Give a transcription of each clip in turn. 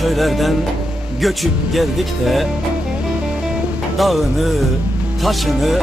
köylerden göçüp geldik de Dağını, taşını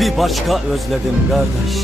bir başka özledim kardeş.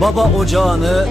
Baba ocağını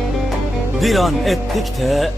bir an ettik de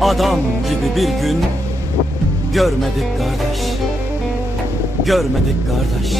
Adam gibi bir gün görmedik kardeş. Görmedik kardeş.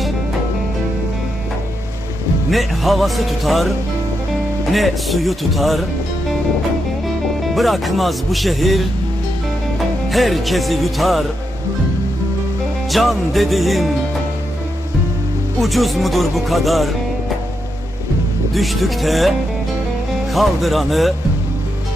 Ne havası tutar ne suyu tutar Bırakmaz bu şehir. Herkesi yutar. Can dediğin ucuz mudur bu kadar? Düştük de kaldıranı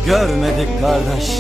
görmedik kardeş.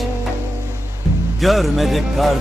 Görmedik kardeş